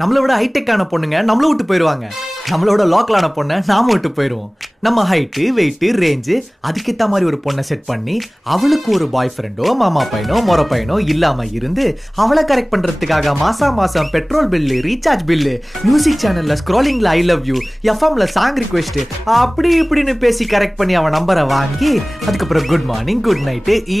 நம்மளை விட ஹைடெக்கான பொண்ணுங்க நம்மள விட்டு போயிடுவாங்க நம்மளோட லோக்கலான பொண்ணை நாம விட்டு போயிடுவோம். நம்ம ஹைட்டு வெயிட்டு ரேஞ்சு அதுக்கேற்ற மாதிரி ஒரு பொண்ணை செட் பண்ணி அவளுக்கு ஒரு பாய் ஃப்ரெண்டோ மாமா பையனோ முறை பையனோ இல்லாமல் இருந்து அவளை கரெக்ட் பண்ணுறதுக்காக மாசா மாசம் petrol bill recharge bill music சேனலில் ஸ்க்ரோலிங்ல ஐ லவ் யூ எஃப்எம்ல சாங் ரிக்வெஸ்ட்டு அப்படி இப்படின்னு பேசி கரெக்ட் பண்ணி அவன் நம்பரை வாங்கி அதுக்கப்புறம் குட் மார்னிங் குட் நைட்டு இ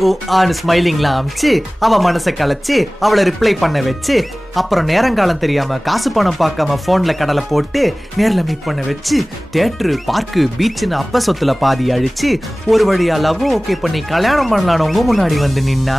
ஓ ஆன்னு ஸ்மைலிங்லாம் அமிச்சு அவன் மனசை கலைச்சு அவளை ரிப்ளை பண்ண வச்சு அப்புறம் நேரங்காலம் தெரியாமல் காசு பணம் பார்க்காம ஃபோனில் கடலை போட்டு நேர்ல மீட் பண்ண வச்சு தேட்டரு பார்க்கு பீச்னு அப்ப சொத்துல பாதி அழிச்சு ஒரு வழியா லவ் ஓகே பண்ணி கல்யாணம் பண்ணலான்னு உங்க முன்னாடி வந்து நின்னா.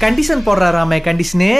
கண்டிஷன் போடுறாராமே கண்டிஷனே.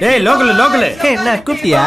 ஏய் லோக்கல் லோக்கல். என்ன கூப்பிட்டியா